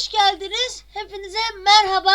hoş geldiniz. Hepinize merhaba.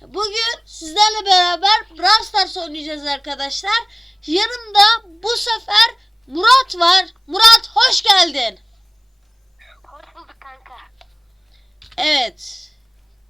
Bugün sizlerle beraber Brawl Stars oynayacağız arkadaşlar. Yanımda bu sefer Murat var. Murat hoş geldin. Hoş bulduk kanka. Evet.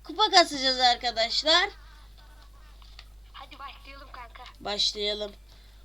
Kupa kasacağız arkadaşlar. Hadi başlayalım kanka. Başlayalım.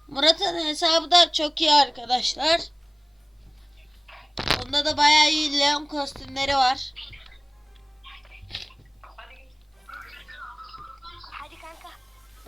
Murat'ın hesabı da çok iyi arkadaşlar. Onda da bayağı iyi Leon kostümleri var.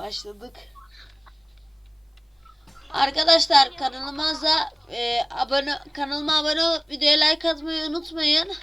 Başladık. Arkadaşlar kanalımıza e, abone kanalıma abone olup videoya like atmayı unutmayın.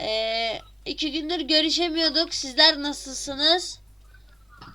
E, iki gündür görüşemiyorduk. Sizler nasılsınız?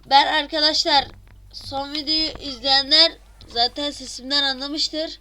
Ben arkadaşlar son videoyu izleyenler zaten sesimden anlamıştır.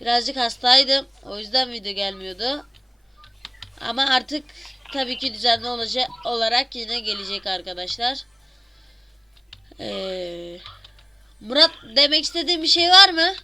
Birazcık hastaydım. O yüzden video gelmiyordu. Ama artık tabii ki düzenli olacak olarak yine gelecek arkadaşlar. Ee, Murat demek istediğin bir şey var mı?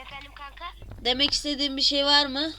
Efendim kanka? Demek istediğin bir şey var mı?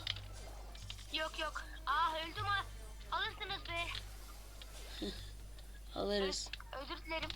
Yok yok. Aa öldüm ha. Alırsınız be. Alırız. Özür dilerim.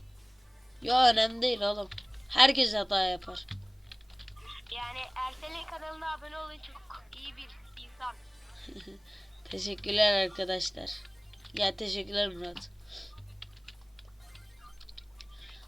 Yo önemli değil oğlum. Herkes hata yapar. Yani Ersel'in kanalına abone olun çok iyi bir insan. Teşekkürler arkadaşlar. Ya teşekkürler Murat.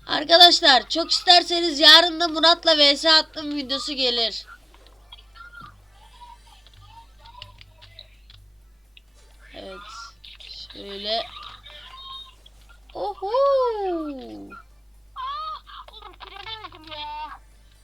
Arkadaşlar çok isterseniz yarın da Murat'la vs attım videosu gelir. Evet. Şöyle. Oho.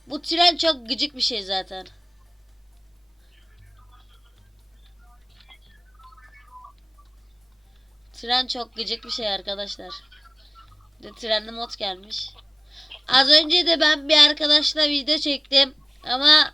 Bu tren çok gıcık bir şey zaten. Tren çok gıcık bir şey arkadaşlar. Trenli mod gelmiş. Az önce de ben bir arkadaşla video çektim. Ama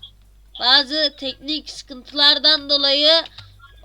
bazı teknik sıkıntılardan dolayı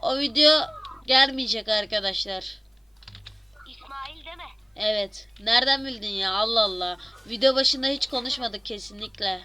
o video gelmeyecek arkadaşlar. İsmail deme. Evet. Nereden bildin ya? Allah Allah. Video başında hiç konuşmadık kesinlikle.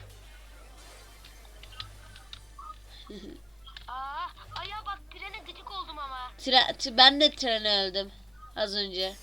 Aa aya bak trene gıcık oldum ama. Tre- ben de trene öldüm az önce.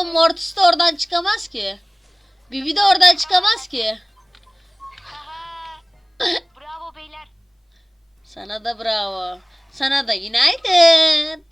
Oğlum Mortis de oradan çıkamaz ki. Bibi de oradan çıkamaz ki. Bravo beyler. Sana da bravo. Sana da günaydın.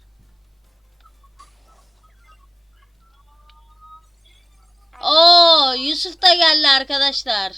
Oo, Yusuf da geldi arkadaşlar.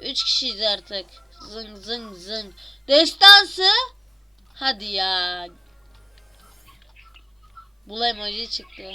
Üç kişiyiz artık. Zıng zıng zıng. Destansı. Hadi ya. Bul emoji çıktı.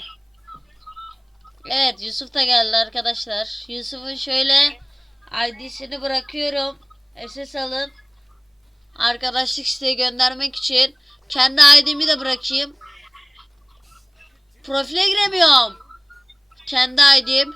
Evet Yusuf da geldi arkadaşlar. Yusuf'un şöyle ID'sini bırakıyorum. SS alın. Arkadaşlık isteği göndermek için. Kendi ID'mi de bırakayım. Profile giremiyorum. Kendi ID'm.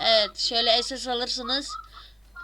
Evet şöyle SS alırsınız.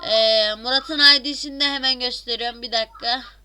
Ee, Murat'ın ID'sini de hemen gösteriyorum. Bir dakika.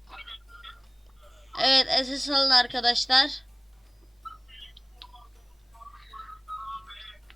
Evet SS alın arkadaşlar.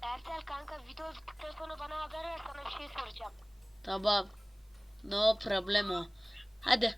Ersel kanka video bittikten sonra bana haber ver sana bir şey soracağım. Tamam. No problemo. Hadi.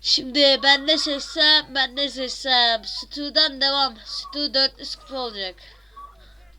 Şimdi ben ne seçsem, ben ne seçsem. Stu'dan devam. Stu 4 kupa olacak.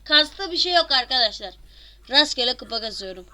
Kasta bir şey yok arkadaşlar. Rastgele kupa kazıyorum.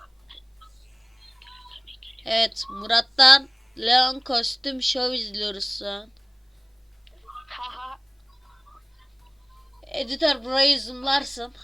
Evet Murat'tan Leon kostüm show izliyoruz şu an. Haha. Editör burayı zoomlarsın.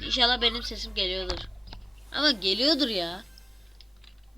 İnşallah benim sesim geliyordur. Ama geliyordur ya.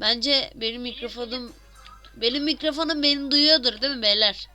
Bence benim mikrofonum benim mikrofonum beni duyuyordur değil mi beyler?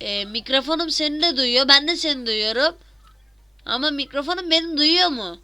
e, mikrofonum seni de duyuyor. Ben de seni duyuyorum. Ama mikrofonum beni duyuyor mu?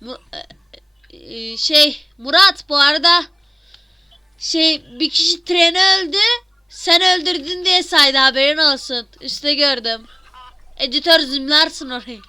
Mu e, e, şey Murat bu arada şey bir kişi treni öldü. Sen öldürdün diye saydı haberin olsun. Üste gördüm. Editör zimlersin orayı.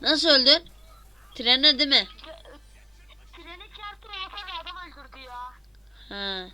Nasıl öldün? Trene değil mi? Tre- Treni çarptı sonra adam öldürdü ya. Ha.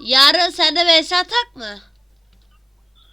Yarın sende vs atak mı?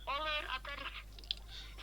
Olur atarız.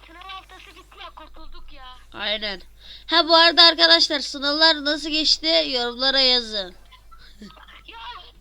Sınav haftası bitti ya kurtulduk ya. Aynen. Ha bu arada arkadaşlar sınavlar nasıl geçti yorumlara yazın. Ya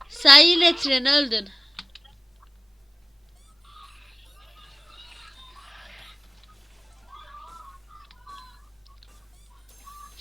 Sen yine trene öldün.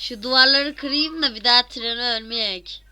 Şu duvarları kırayım da bir daha trene ölmeyek.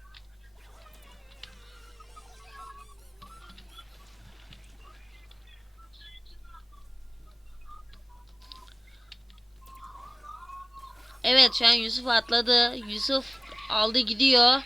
Evet şu an Yusuf atladı. Yusuf aldı gidiyor.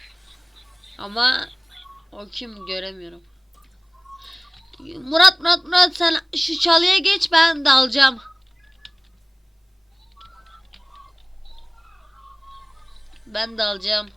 Ama o kim göremiyorum. Murat Murat Murat sen şu çalıya geç ben dalacağım. Ben dalacağım.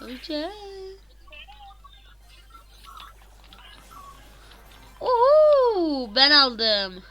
Öleceğim. Oho, ben aldım.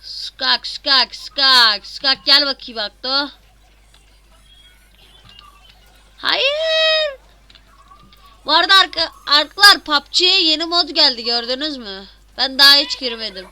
Skak skak skak skak gel bakayım Akto. Hayır. Bu arada arka, arklar PUBG'ye yeni mod geldi gördünüz mü? Ben daha hiç girmedim.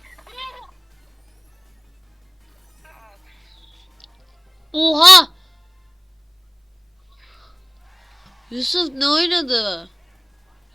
Oha! Yusuf ne oynadı?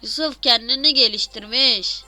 Yusuf kendini geliştirmiş.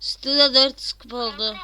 Stüdyo 4 scoop oldu.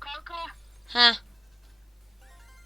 kanka, kanka Ha,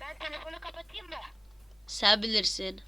ben telefonu kapatayım mı? sen bilirsin.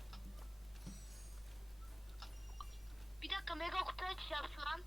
Bir dakika mega kutu açacağım şu an.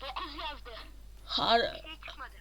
9 yazdı. Har Bir şey çıkmadı.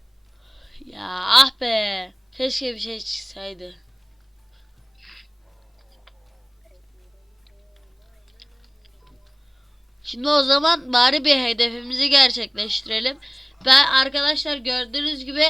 Ya ah be. Keşke bir şey çıksaydı. Şimdi o zaman bari bir hedefimizi gerçekleştirelim. Ben arkadaşlar gördüğünüz gibi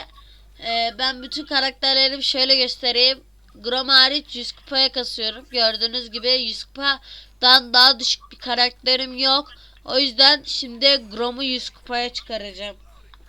e, ben bütün karakterlerimi şöyle göstereyim. Grom hariç 100 kupaya kasıyorum. Gördüğünüz gibi 100 kupadan daha düşük bir karakterim yok. O yüzden şimdi Grom'u 100 kupaya çıkaracağım.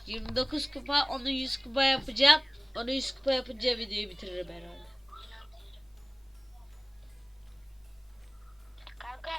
29 kupa onu 100 kupa yapacağım. Onu 100 kupa yapınca videoyu bitiririm herhalde. Kanka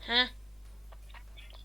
Heh.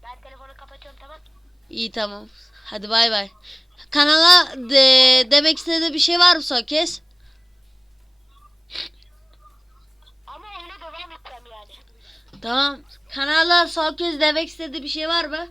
ben telefonu kapatıyorum tamam. İyi tamam. Hadi bay bay. Kanala de, demek istediği bir şey var mı son kez? Ama öyle devam edeceğim yani. Tamam. Kanala son kez demek istediği bir şey var mı?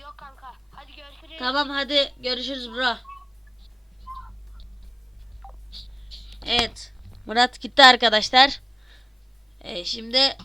Yok kanka hadi görüşürüz. Tamam hadi görüşürüz bro. Evet. Murat gitti arkadaşlar. Ee, şimdi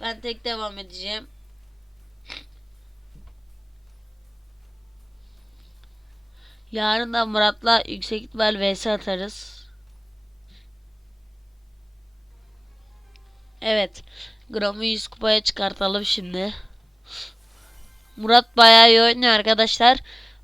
ben tek devam edeceğim. Yarın da Murat'la yüksek ihtimal vs atarız. Evet. Gramı 100 kupaya çıkartalım şimdi. Murat bayağı iyi oynuyor arkadaşlar.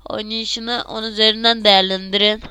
Oynayışını onun üzerinden değerlendirin.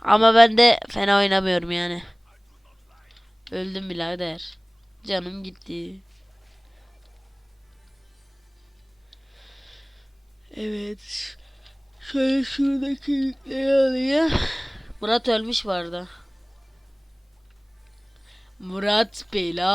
Ama ben de fena oynamıyorum yani. Öldüm birader. Canım gitti. Evet. Şöyle şuradaki yükleri alayım. Murat ölmüş arada. Murat Bela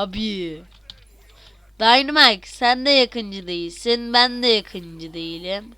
abi. Dynamite sen de yakıncı değilsin. Ben de yakıncı değilim.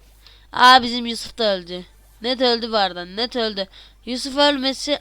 Aa bizim Yusuf da öldü. Net öldü arada. Net öldü. Yusuf ölmesi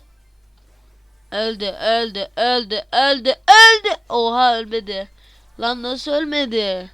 öldü öldü öldü öldü öldü. Oha ölmedi. Lan nasıl ölmedi?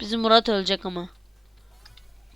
Bizim Murat ölecek ama.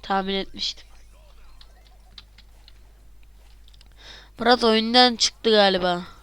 Tahmin etmiştim. Murat oyundan çıktı galiba.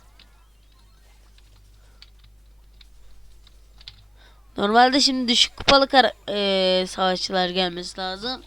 Normalde şimdi düşük kupalı kara- eee, savaşçılar gelmesi lazım.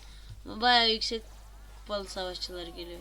Bayağı yüksek kupalı savaşçılar geliyor.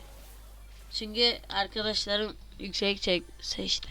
Çünkü arkadaşlarım yüksek çek seçti.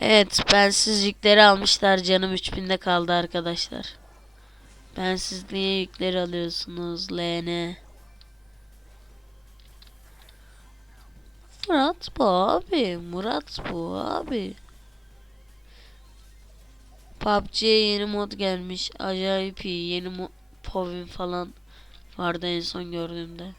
Evet, bensiz yükleri almışlar. Canım 3000'de kaldı arkadaşlar. Bensiz niye yükleri alıyorsunuz? LN. Murat bu abi. Murat bu abi. PUBG'ye yeni mod gelmiş. Acayip iyi. Yeni mo Povin falan vardı en son gördüğümde.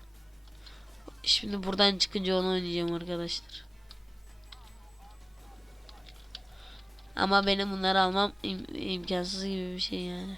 Şimdi buradan çıkınca onu oynayacağım arkadaşlar. Ama benim bunları almam im- imkansız gibi bir şey yani.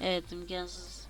Evet imkansız.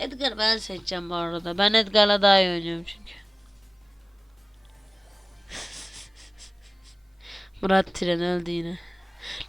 Edgar ben seçeceğim bu arada. Ben Edgar'la daha iyi oynuyorum çünkü. Murat tren öldü yine.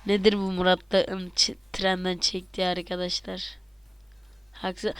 Nedir bu Murat'ın trenden çektiği arkadaşlar? Haksız,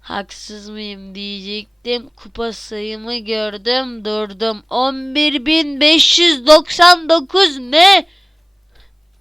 haksız mıyım diyecektim. Kupa sayımı gördüm durdum. 11.599 ne?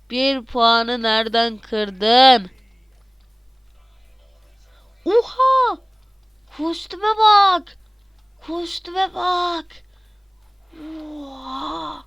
Bir puanı nereden kırdın? Oha! Kostüme bak. Kostüme bak. Oha!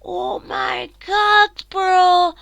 Oh my god bro.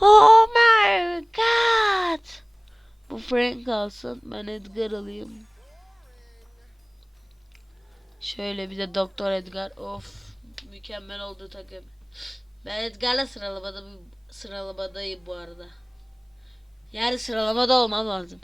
Oh my god. Bu Frank alsın. Ben Edgar alayım. Şöyle bir de Doktor Edgar. Of. Mükemmel oldu takım. Ben Edgar'la sıralamada sıralamadayım bu arada. Yani sıralamada olmam lazım.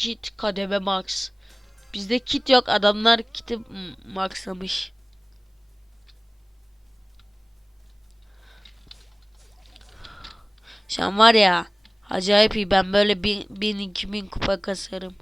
Kit kademe max. Bizde kit yok. Adamlar kiti maxlamış. An var ya acayip iyi ben böyle bin, bin iki bin kupa kasarım.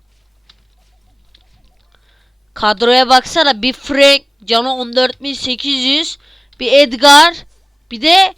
Kadroya baksana bir Frank canı 14800 bir Edgar bir de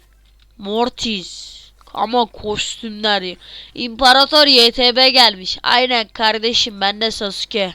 Mortis. Ama kostümler. İmparator YTB gelmiş. Aynen kardeşim ben de Sasuke.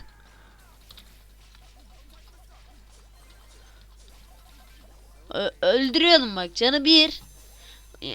Ö- öldürüyordum bak canı bir.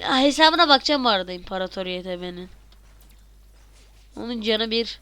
Hesabına bakacağım bu arada İmparator YTB'nin. Onun canı bir.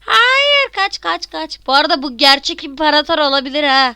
Hayır kaç kaç kaç. Bu arada bu gerçek imparator olabilir ha.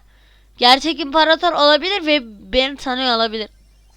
Gerçek imparator olabilir ve beni tanıyor olabilir.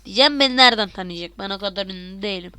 Diyeceğim beni nereden tanıyacak? Ben o kadar ünlü değilim.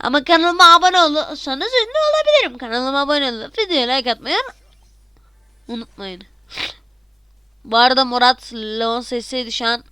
Ama kanalıma abone olursanız ünlü olabilirim. Kanalıma abone olup videoya like atmayı unutmayın. Bu arada Murat Leon sesi şu an.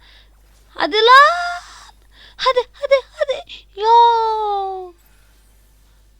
Hadi lan. Hadi hadi hadi. Ya.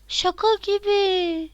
Şaka gibi.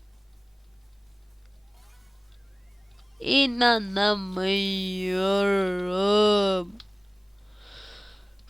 İnanamıyorum.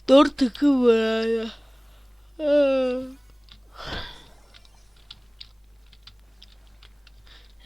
Dört takım var ya.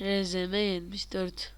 Rezeme 74.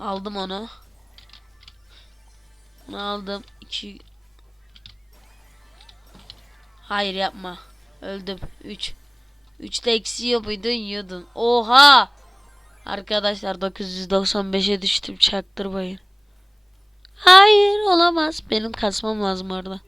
Aldım onu. Bunu aldım. 2 Hayır yapma. Öldüm. 3. 3'te eksiyor muydun yiyordun. Oha! Arkadaşlar 995'e düştüm çaktırmayın. Hayır olamaz. Benim kasmam lazım orada.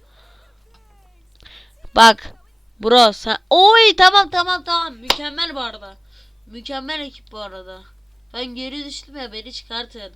Bak. Bro sen... Oy tamam tamam tamam. Mükemmel bu arada. Mükemmel ekip bu arada. Ben geri düştüm ya beni çıkartın.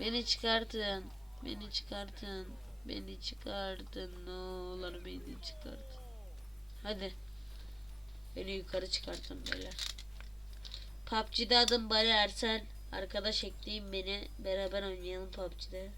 Beni çıkartın. Beni çıkartın. Beni çıkartın. Ne olur beni çıkartın. Hadi. Beni yukarı çıkartın beyler. PUBG'de adım Bali Ersel. Arkadaş ekleyin beni. Beraber oynayalım PUBG'de.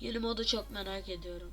Yeni modu çok merak ediyorum.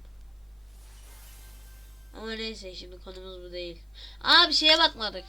Ama neyse şimdi konumuz bu değil. Aa bir şeye bakmadık.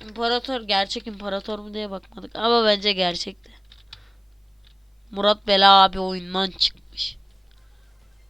İmparator gerçek imparator mu diye bakmadık. Ama bence gerçekti. Murat Bela abi oyundan çıkmış.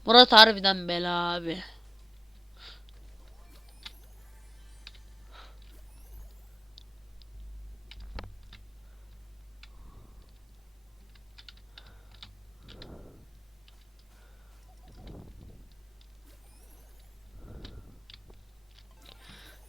Murat harbiden Bela abi.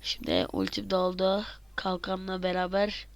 Şimdi ultim doldu. Kalkanla beraber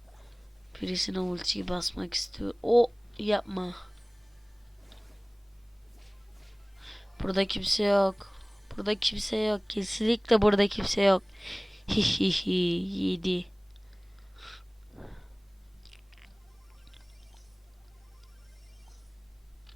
birisine ultiyi basmak istiyor. O yapma. Burada kimse yok. Burada kimse yok. Kesinlikle burada kimse yok. Hihihi yedi.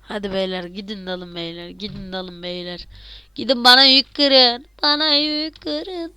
Hadi beyler gidin dalın beyler. Gidin dalın beyler. Gidin bana yük kırın. Bana yük kırın.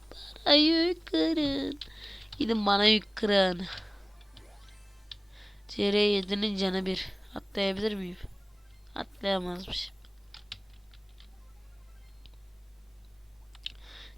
Bana yük kırın. Gidin bana yük kırın. CR7'nin canı bir. Atlayabilir miyim? Atlayamazmış.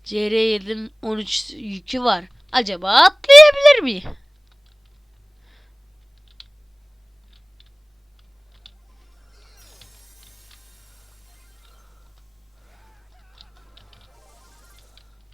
CR7'nin 13 yükü var. Acaba atlayabilir miyim?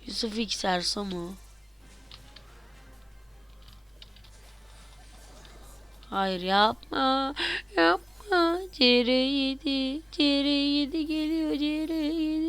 Yusuf X Erso mu? Hayır yapma. Yapma. CR7. CR7 geliyor. CR7.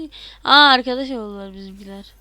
Aa arkadaş oldular bizimkiler.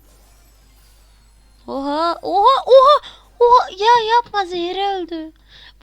Oha. Oha. Oha. Oha. Ya yapma Zehra öldü.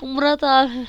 Bu Murat abi.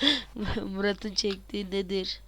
Murat'ın çektiği nedir?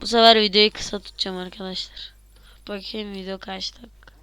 Bu sefer videoyu kısa tutacağım arkadaşlar. Bakayım video kaç dakika.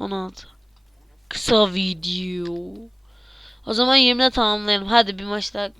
16. Kısa video. O zaman 20'de tamamlayalım. Hadi bir maç daha.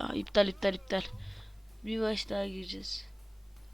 Aa, iptal iptal iptal. Bir maç daha gireceğiz.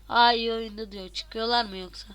Aa iyi oyunda diyor. Çıkıyorlar mı yoksa?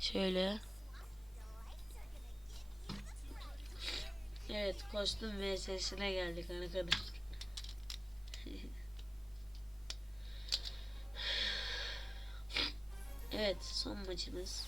Şöyle. Evet kostüm vs'sine geldik arkadaşlar. evet son maçımız.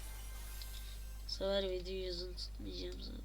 Sefer videoyu uzun tutmayacağım zaten.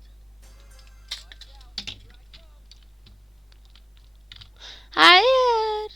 Hayır.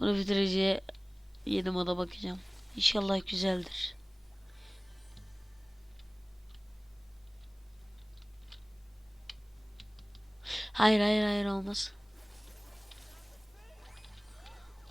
Bunu bitireceğe 7 moda bakacağım. İnşallah güzeldir. Hayır hayır hayır olmaz.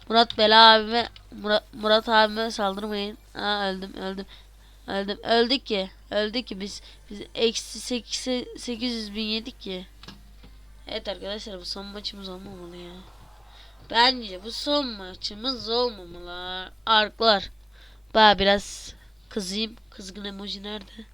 Murat Bela abime Murat, Murat abime saldırmayın. Aa öldüm öldüm. Öldüm. Öldük ki. Öldük ki biz. Biz eksi 8, 800 bin yedik ki. Evet arkadaşlar bu son maçımız olmamalı ya. Bence bu son maçımız olmamalı. Arklar. Baya biraz kızayım. Kızgın emoji nerede?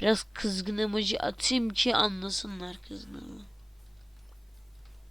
Biraz kızgın emoji atayım ki anlasınlar kızgınımı.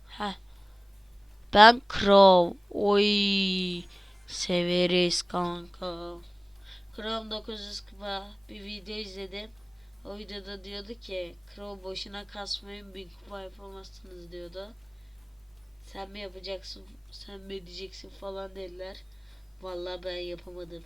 Heh. Ben Crow. Oy. Severiz kanka. Crow 940 bir video izledim. O videoda diyordu ki Crow boşuna kasmayın bin kupa yapamazsınız diyordu. Sen mi yapacaksın sen mi edeceksin falan dediler. Vallahi ben yapamadım.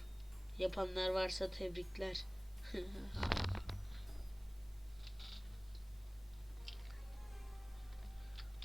Yapanlar varsa tebrikler.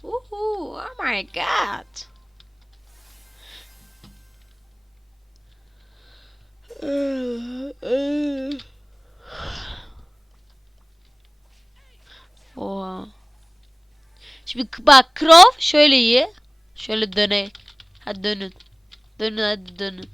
Oh my god! Oha. Şimdi bak Crow şöyle iyi. Şöyle döne. Hadi dönün. Dönün hadi dönün.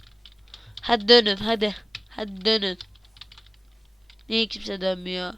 Hadi dönün hadi. Hadi dönün. Niye kimse dönmüyor?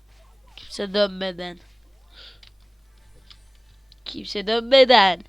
Kimse dönmeden. Kimse dönmeden.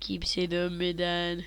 Kimse dönmeden.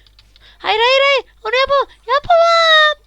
Hayır hayır hayır. Onu yapamam. Yapamam.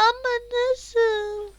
Ama nasıl?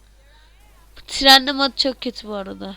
Bu Trendy mod çok kötü bu arada.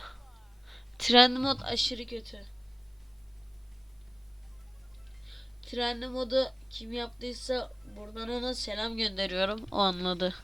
Trendy mod aşırı kötü. Trendy modu kim yaptıysa buradan ona selam gönderiyorum. O anladı.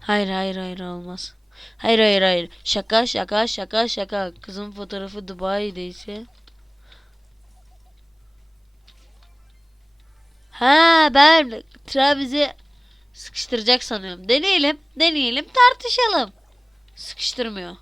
Hayır hayır hayır olmaz. Hayır hayır hayır. Şaka şaka şaka şaka. Kızın fotoğrafı Dubai'deyse. Ha ben Travis'i sıkıştıracak sanıyorum. Deneyelim. Deneyelim tartışalım. Sıkıştırmıyor.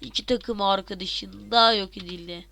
İki takım arkadaşın daha yok edildi.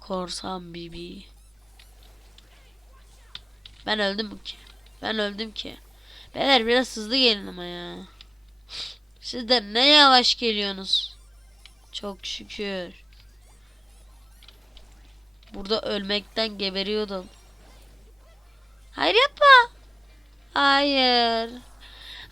Korsan Bibi. Ben öldüm ki. Ben öldüm ki. Beyler biraz hızlı gelin ama ya. Siz de ne yavaş geliyorsunuz. Çok şükür. Burada ölmekten geberiyordum. Hayır yapma. Hayır.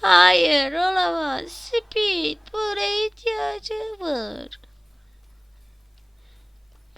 Hayır olamaz. Speed buraya ihtiyacı var.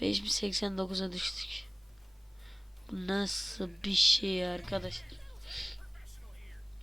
5089'a düştük. Bu nasıl bir şey arkadaşlar?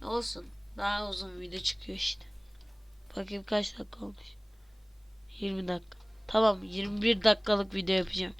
Olsun. Daha uzun video çıkıyor işte. Bakayım kaç dakika olmuş. 20 dakika. Tamam 21 dakikalık video yapacağım.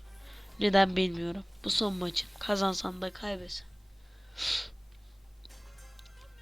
Neden bilmiyorum. Bu son maçım. Kazansam da kaybetsem.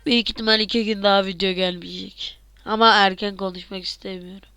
Büyük ihtimal iki gün daha video gelmeyecek. Ama erken konuşmak istemiyorum.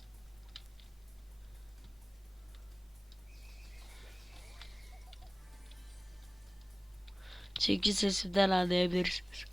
Çünkü sesimden anlayabilirsiniz.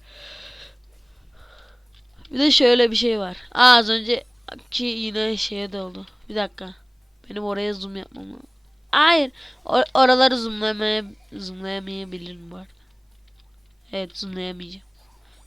Bir de şöyle bir şey var. Aa, az önce ki yine şeye doldu. Bir dakika. Benim oraya zoom yapmam. Hayır. Or- oraları zoomlamaya zoomlayamayabilirim bu arada. Evet zoomlayamayacağım.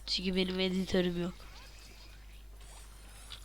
Çünkü benim editörüm yok.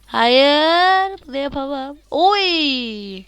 Hayır. Bunu yapamam. Oy.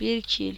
Bir kill.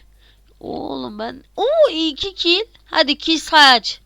Oğlum ben. Oo iki kill. Hadi kill sayaç.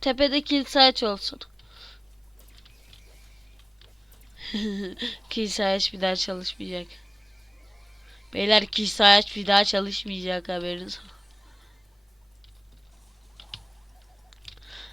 Tepede kill sayaç olsun. kill sayaç bir daha çalışmayacak. Beyler kill sayaç bir daha çalışmayacak haberiniz. olsun.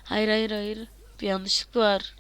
Hayır hayır hayır. Bir yanlışlık var.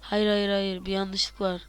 Hayır hayır hayır bir yanlışlık var.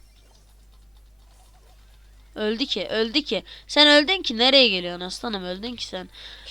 Öldü ki öldü ki. Sen öldün ki nereye geliyorsun aslanım öldün ki sen.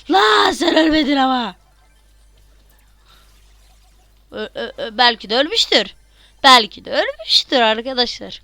La sen ölmedin ama. Ö- ö- ö- belki de ölmüştür. Belki de ölmüştür arkadaşlar.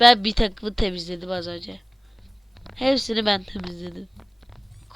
Ben bir takımı temizledim az önce. Hepsini ben temizledim.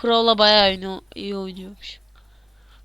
Crow'la bayağı oyunu, iyi oynuyormuş.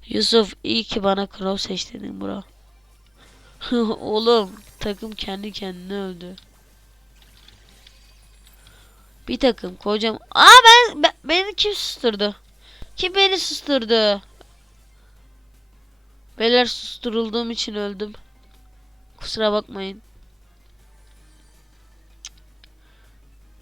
Yusuf iyi ki bana Crow seçtirdin bro. Oğlum takım kendi kendine öldü. Bir takım kocam. Aa ben, ben beni kim susturdu? Kim beni susturdu? Beyler susturulduğum için öldüm. Kusura bakmayın.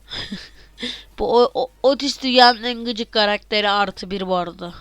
bu o, o, Otis dünyanın en gıcık karakteri artı bir bu arada.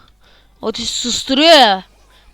Otis susturuyor ya.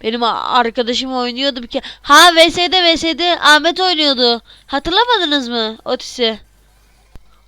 Benim arkadaşım oynuyordu bir kere. Ha VS'de VS'de Ahmet oynuyordu. Hatırlamadınız mı Otis'i?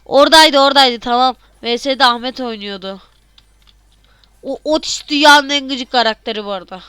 Oradaydı oradaydı tamam. VS'de Ahmet oynuyordu. O Otis dünyanın en gıcık karakteri bu arada.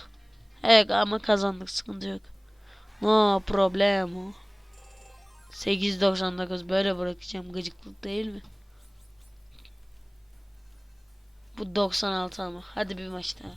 Evet ama kazandık sıkıntı yok. No problemo. 8.99 böyle bırakacağım gıcıklık değil mi? Bu 96 ama. Hadi bir maç daha.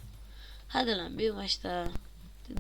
Hadi lan bir maç daha.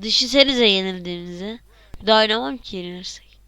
Düşünsenize yenildiğinizi. Bir daha oynamam ki yenilirsek.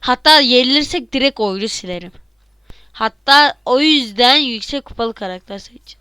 Hatta yenilirsek direkt oyunu silerim. Hatta o yüzden yüksek kupalı karakter seçeceğim.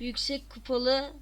yüksek kupalı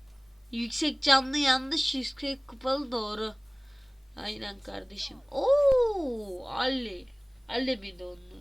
yüksek canlı yanlış yüksek kupalı doğru. Aynen kardeşim. Oo, Ali. Ali bir de onun.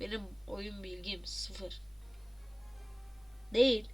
Benim oyun bilgim sıfır. Değil.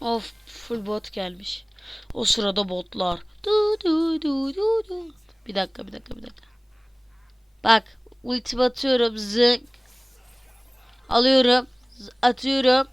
Of full bot gelmiş. O sırada botlar. Du du du du du. Bir dakika bir dakika bir dakika. Bak ulti atıyorum zınk. Alıyorum. Atıyorum.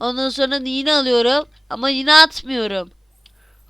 Ondan sonra yine alıyorum. Ama yine atmıyorum.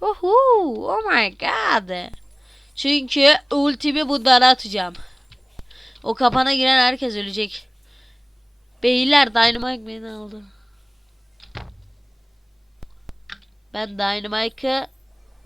Uhu, oh my god. Çünkü ultimi bunlara atacağım. O kapana giren herkes ölecek. Beyler Dynamite beni aldı. Ben Dynamite'ı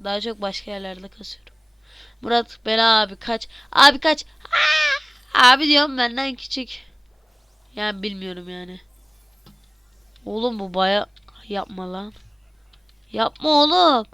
daha çok başka yerlerde kasıyorum. Murat Bela abi kaç. Abi kaç. Abi diyorum benden küçük. Yani bilmiyorum yani. Oğlum bu baya yapma lan. Yapma oğlum.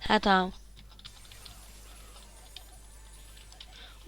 Ha tamam.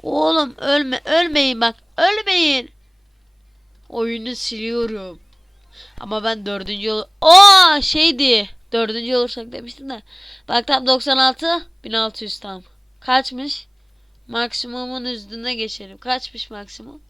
Oğlum ölme ölmeyin bak ölmeyin. Oyunu siliyorum. Ama ben dördüncü ol... Oo şeydi. Dördüncü olursak demiştim de. Bak tam 96. 1600 tam. Kaçmış? Maksimumun üstüne geçelim. Kaçmış maksimum?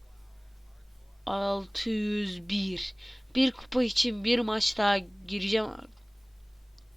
601. Bir kupa için bir maç daha gireceğim.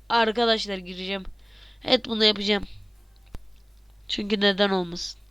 Arkadaşlar gireceğim. Evet bunu yapacağım. Çünkü neden olmasın.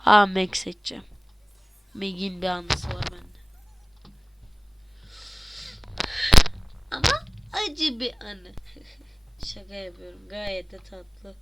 Ha Meg seçeceğim. Meg'in bir anısı var bende. Ama acı bir anı. Şaka yapıyorum. Gayet de tatlı.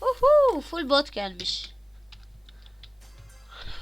Uhu, full bot gelmiş.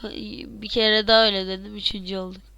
Bir kere daha öyle dedim. Üçüncü olduk.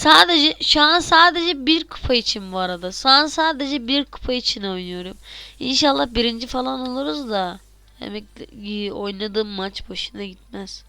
Sadece şu an sadece bir kupa için bu arada. Şu an sadece bir kupa için oynuyorum. İnşallah birinci falan oluruz da. Emekli oynadığım maç boşuna gitmez.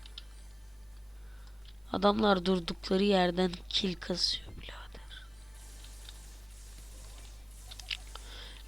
Adamlar durdukları yerden kill kasıyor birader.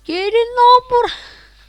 Gelin lan bur.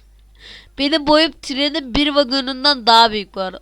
Benim boyum trenin bir vagonundan daha büyük var.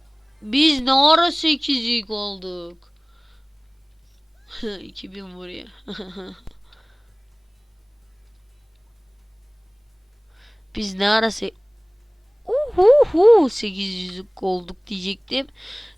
Biz ne ara sekizlik olduk. 2000 vuruyor. Biz ne ara se Uhuhu 800 olduk diyecektim.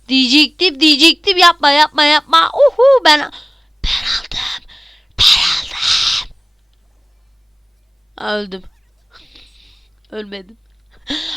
Diyecektim diyecektim yapma yapma yapma. Uhu ben ben aldım. Ben aldım. Öldüm. Ölmedim.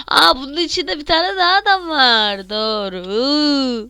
Aa bunun içinde bir tane daha adam var. Doğru.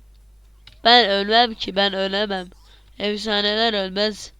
Ben ölmem ki ben ölemem. Efsaneler ölmez.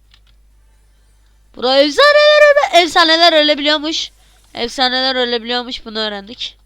Bura efsaneler ölmez. Efsaneler ölebiliyormuş. Efsaneler ölebiliyormuş bunu öğrendik.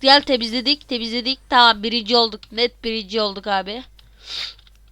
Gel temizledik temizledik. Tamam birinci olduk. Net birinci olduk abi.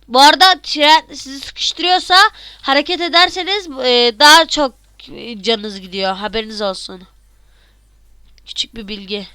Bu arada tren sizi sıkıştırıyorsa hareket ederseniz e, daha çok e, canınız gidiyor. Haberiniz olsun. Küçük bir bilgi.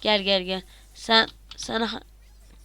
Gel gel gel. Sen sana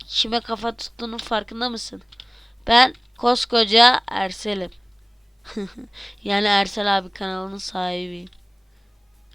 kime kafa tuttuğunun farkında mısın? Ben koskoca Ersel'im. yani Ersel abi kanalının sahibiyim.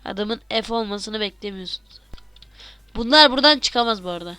Adamın F olmasını beklemiyorsunuz. Bunlar buradan çıkamaz bu arada.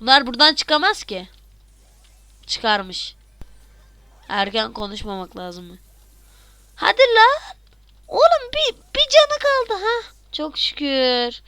Bunlar buradan çıkamaz ki. Çıkarmış. Erken konuşmamak lazım. Hadi lan. Oğlum bir, bir canı kaldı ha. Çok şükür.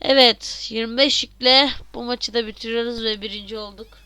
Evet 25 yükle bu maçı da bitiriyoruz ve birinci olduk.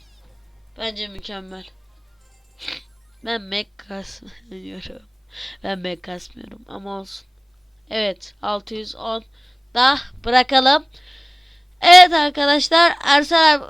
Bence mükemmel. Ben mek kasmıyorum. Ben mek kasmıyorum ama olsun. Evet 610 da bırakalım. Evet arkadaşlar Ersel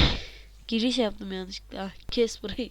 giriş yaptım yanlışlıkla. Kes burayı.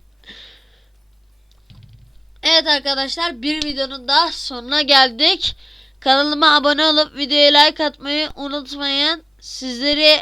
Evet arkadaşlar bir videonun daha sonuna geldik. Kanalıma abone olup videoya like atmayı unutmayın. Sizleri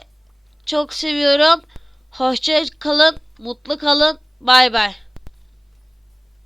çok seviyorum. Hoşça kalın, mutlu kalın. Bay bay.